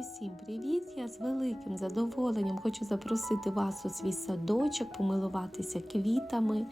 Усім привіт! Я з великим задоволенням хочу запросити вас у свій садочок, помилуватися квітами,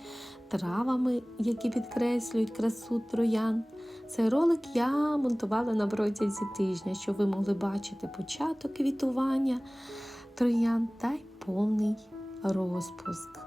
травами, які підкреслюють красу троян. Цей ролик я монтувала на протязі тижня, щоб ви могли бачити початок квітування троян та й повний розпуск.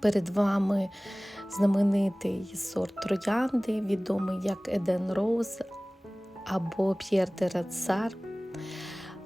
Перед вами знаменитий сорт троянди, відомий як Еден Роз або П'єр де Рацар.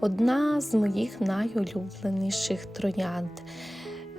Одна з моїх найулюбленіших троянд.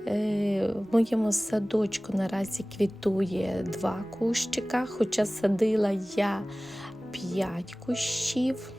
Е, В моєму садочку наразі квітує два кущика, хоча садила я п'ять кущів.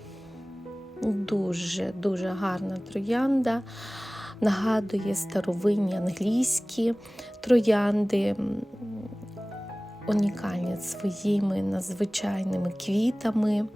Дуже дуже гарна троянда. Нагадує старовинні англійські троянди, унікальні своїми надзвичайними квітами.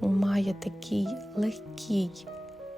Має такий легкий,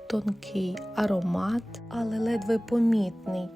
тонкий аромат, але ледве помітний.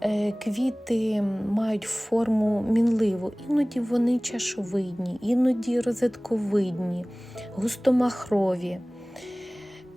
Е, Квіти мають форму мінливу, іноді вони чашовидні, іноді розетковидні, густомахрові.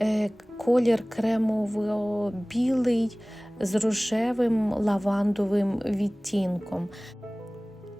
Е, Колір кремово-білий з рожевим лавандовим відтінком.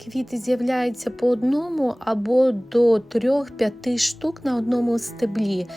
Квіти з'являються по одному або до 3-5 штук на одному стеблі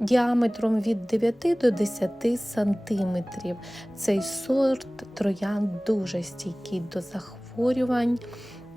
діаметром від 9 до 10 сантиметрів. Цей сорт троян дуже стійкий до захворювань,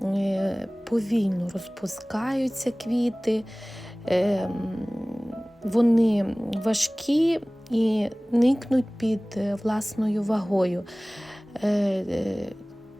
е, повільно розпускаються квіти, е, вони важкі і никнуть під е, власною вагою.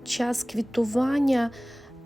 Час квітування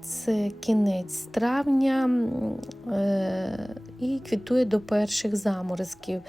це кінець травня і квітує до перших заморозків.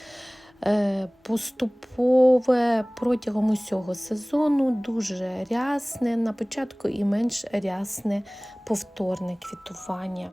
Поступове протягом усього сезону дуже рясне, на початку і менш рясне повторне квітування.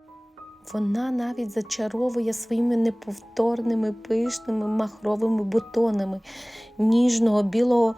Вона навіть зачаровує своїми неповторними пишними махровими бутонами ніжного білого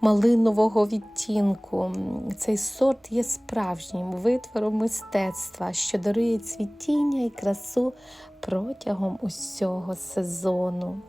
малинового відтінку. Цей сорт є справжнім витвором мистецтва, що дарує цвітіння і красу протягом усього сезону.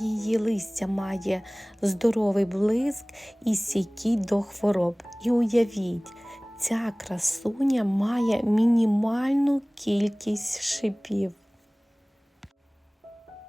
Її листя має здоровий блиск і стійкий до хвороб. І уявіть, ця красуня має мінімальну кількість шипів.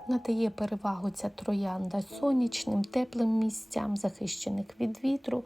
Надає перевагу ця троянда сонячним, теплим місцям, захищених від вітру.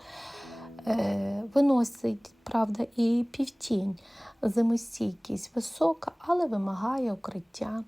Е, виносить, правда, і півтінь. Зимостійкість висока, але вимагає укриття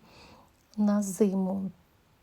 на зиму.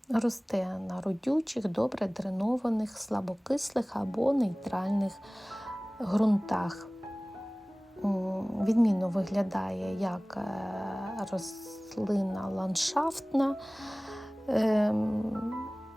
Росте на родючих, добре дренованих, слабокислих або нейтральних ґрунтах. Відмінно виглядає як рослина ландшафтна.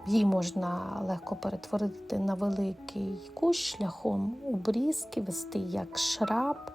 Її можна легко перетворити на великий кущ шляхом обрізки, вести як шраб,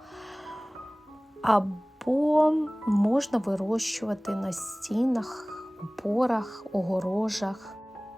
або можна вирощувати на стінах, опорах, огорожах.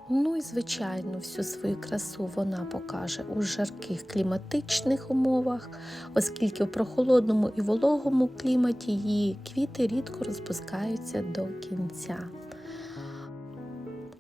Ну і, звичайно, всю свою красу вона покаже у жарких кліматичних умовах, оскільки в прохолодному і вологому кліматі її квіти рідко розпускаються до кінця.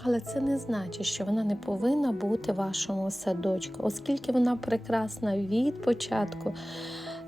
Але це не значить, що вона не повинна бути в вашому садочку, оскільки вона прекрасна від початку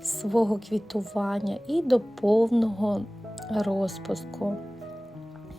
свого квітування і до повного розпуску.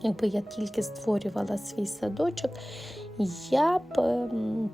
Якби я тільки створювала свій садочок, я б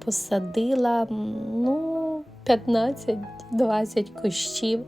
посадила ну, 15-20 кущів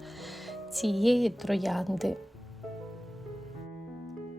цієї троянди.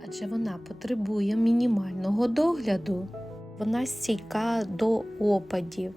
Адже вона потребує мінімального догляду, вона стійка до опадів,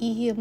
і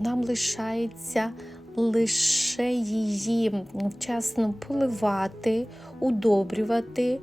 нам лишається лише її вчасно поливати, удобрювати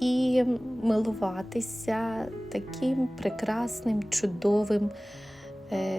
і милуватися таким прекрасним, чудовим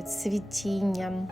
цвітінням.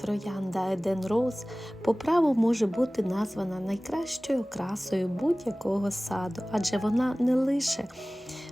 Троянда Еден Роуз по праву може бути названа найкращою красою будь-якого саду, адже вона не лише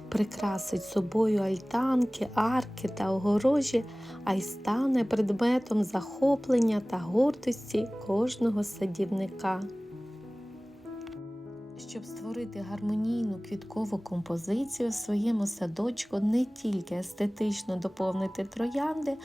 прикрасить собою альтанки, арки та огорожі, а й стане предметом захоплення та гордості кожного садівника. Щоб створити гармонійну квіткову композицію в своєму садочку, не тільки естетично доповнити троянди,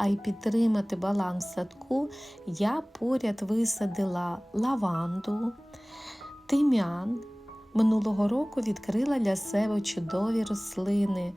а й підтримати баланс садку, я поряд висадила лаванду, тим'ян. Минулого року відкрила для себе чудові рослини.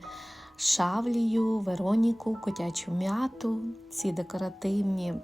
Шавлію, Вероніку, котячу м'яту. Ці декоративні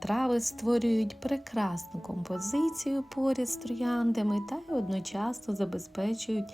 трави створюють прекрасну композицію поряд з трояндами та й одночасно забезпечують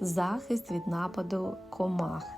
захист від нападу комах.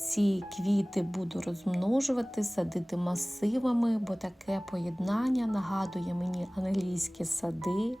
Ці квіти буду розмножувати, садити масивами, бо таке поєднання нагадує мені англійські сади,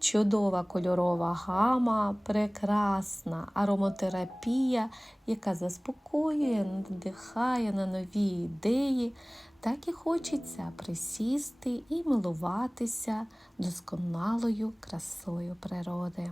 чудова кольорова гама, прекрасна ароматерапія, яка заспокоює, надихає на нові ідеї. Так і хочеться присісти і милуватися досконалою красою природи.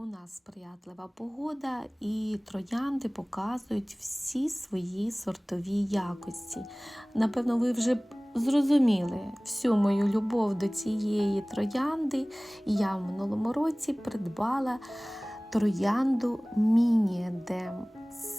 У нас сприятлива погода, і троянди показують всі свої сортові якості. Напевно, ви вже зрозуміли всю мою любов до цієї троянди. Я в минулому році придбала троянду Мініедем.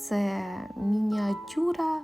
Це мініатюра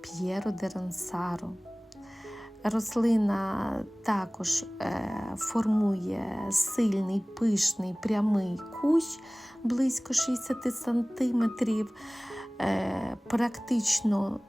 П'єро де Рансаро. Рослина також е, формує сильний, пишний, прямий кущ близько 60 см, е, практично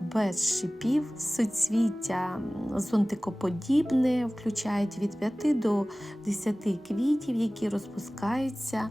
без шипів, суцвіття зонтикоподібне, включають від 5 до 10 квітів, які розпускаються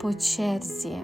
по черзі.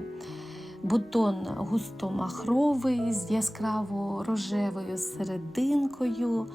Бутон густо-махровий з яскраво рожевою серединкою,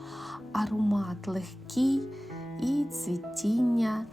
аромат легкий і цвітіння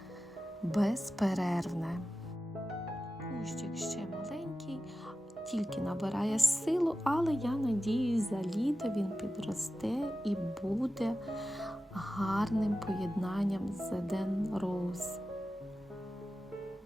безперервне. Кущик ще маленький, тільки набирає силу, але я надіюсь, за літо він підросте і буде гарним поєднанням з Eden Rose.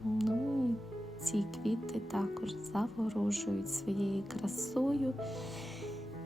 Ну і ці квіти також заворожують своєю красою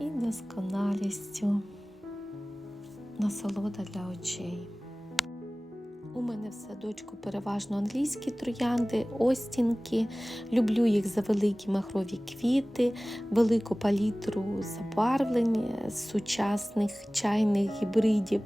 і досконалістю насолода для очей. У мене в садочку переважно англійські троянди, остінки. Люблю їх за великі махрові квіти, велику палітру забарвлень з сучасних чайних гібридів,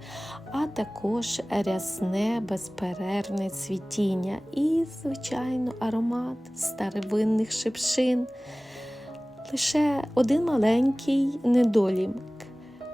а також рясне безперервне цвітіння і, звичайно, аромат старовинних шипшин. Лише один маленький недолік.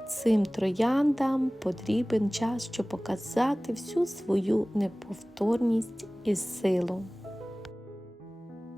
Цим трояндам потрібен час, щоб показати всю свою неповторність і силу.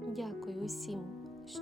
Дякую усім,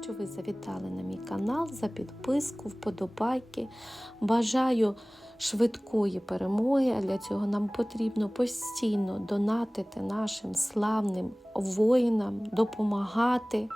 що ви завітали на мій канал за підписку, вподобайки. Бажаю швидкої перемоги. Для цього нам потрібно постійно донатити нашим славним воїнам, допомагати.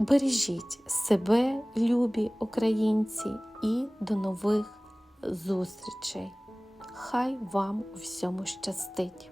Бережіть себе, любі українці, і до нових зустрічей. Хай вам у всьому щастить!